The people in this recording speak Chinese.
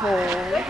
哦